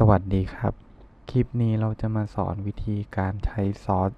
สวัสดีครับ คลิปนี้เราจะมาสอนวิธีการใช้ซอส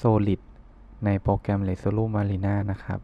Solid ในโปรแกรม Resolution Marina นะครับ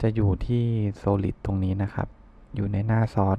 จะอยู่ที่ Solid ตรงนี้นะครับ อยู่ในหน้าซอส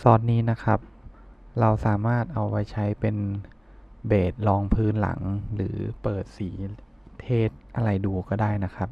ซอสนี้นะครับ เราสามารถเอาไว้ใช้เป็นเบสรองพื้นหลัง หรือเปิดสีเทศอะไรดูก็ได้นะครับ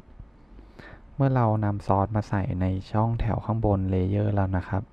เมื่อเรานำซอสมาใส่ในช่องแถวข้างบนเลเยอร์แล้วนะครับ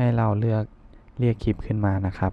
ให้เราเลือกเรียกคลิปขึ้นมานะครับ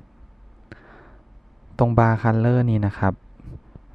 ตรงบาร์คัลเลอร์นี้นะครับ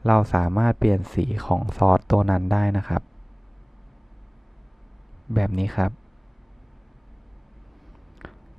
เราสามารถเปลี่ยนสีของซอสตัวนั้นได้นะครับ แบบนี้ครับ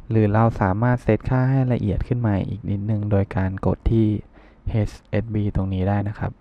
หรือเราสามารถเซตค่าให้ละเอียดขึ้นมาอีกนิดนึง โดยการกดที่ HSB ตรงนี้ได้นะครับ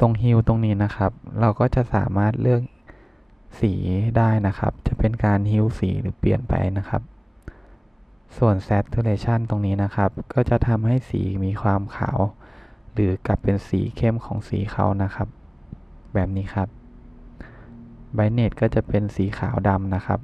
ตรงฮิวตรงนี้นะครับ เราก็จะสามารถเลือกสีได้นะครับ จะ เป็นการฮิวสีหรือเปลี่ยนไปนะครับ ส่วน saturation ตรงนี้นะครับ ก็จะทำให้สีมีความขาว หรือกลับเป็นสีเข้มของสีเขานะครับ แบบนี้ครับ brightness ก็จะเป็นสีขาวดำนะครับ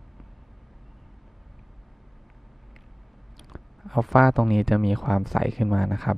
alpha ตรงนี้จะมีความใสขึ้นมานะครับ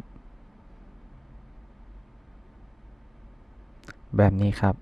แบบนี้ครับ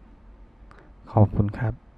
ขอบคุณครับ